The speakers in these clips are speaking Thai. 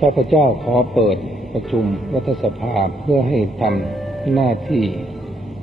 ข้าพเจ้าขอเปิดประชุมรัฐสภาเพื่อให้ทำหน้าที่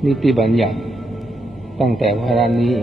นิติบัญญัติ ตั้งแต่วาระนี้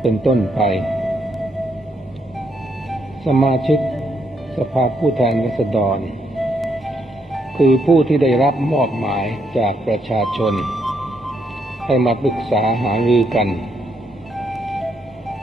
เป็นต้นไป สมาชิกสภาผู้แทนราษฎร คือผู้ที่ได้รับมอบหมายจากประชาชน ให้มาปรึกษาหารือกัน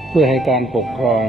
เพื่อให้การปกครอง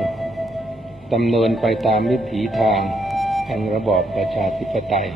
ดำเนินไปตามวิถีทาง แห่งระบอบประชาธิปไตย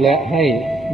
และให้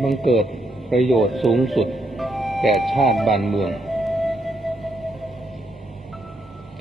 บังเกิดประโยชน์สูงสุดแก่ชาติบ้านเมือง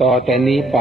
ต่อแต่นี้ไป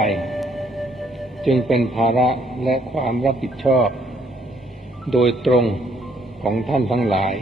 จึงเป็นภาระและความรับผิดชอบ โดยตรงของท่านทั้งหลาย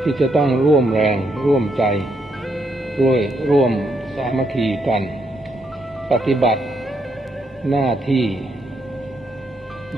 ที่จะต้องร่วมแรงร่วมใจด้วยร่วมสามัคคีกัน ปฏิบัติ หน้าที่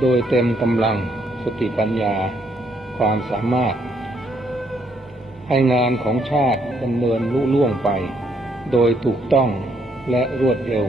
โดยเต็มกำลังสติปัญญาความสามารถ ให้งานของชาติดำเนินลุล่วงไป โดยถูกต้องและรวดเร็ว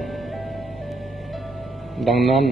ดังนั้น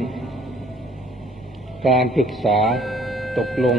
การปรึกษาตกลง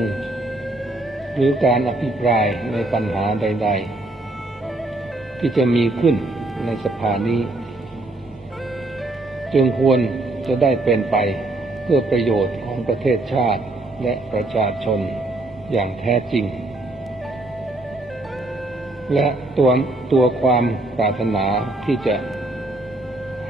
หรือการอภิปรายในปัญหาใด ๆ ที่จะมีขึ้นในสภานี้ จึงควร จะได้เป็นไปเพื่อประโยชน์ของประเทศชาติและประชาชนอย่างแท้จริง และตัวตัวความปรารถนาที่จะ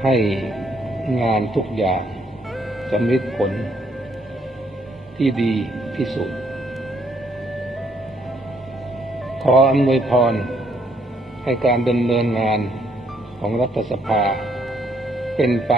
ให้งานทุกอย่างสำเร็จผลที่ดีที่สุด ขออำนวยพรให้การดำเนินงานของรัฐสภาเป็นไป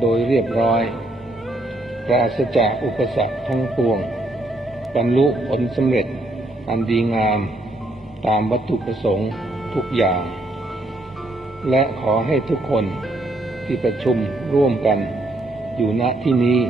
โดยเรียบร้อยปราศจากอุปสรรคทั้งปวงบรรลุผลสำเร็จอันดีงามตามวัตถุประสงค์ทุกอย่าง และขอให้ทุกคนที่ประชุมร่วมกันอยู่ณที่นี้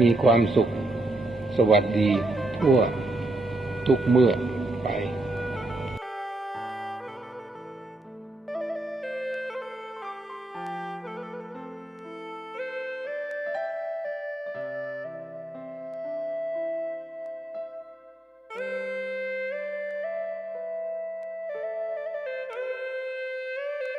มีความสุข สวัสดีทั่วทุกเมื่อไป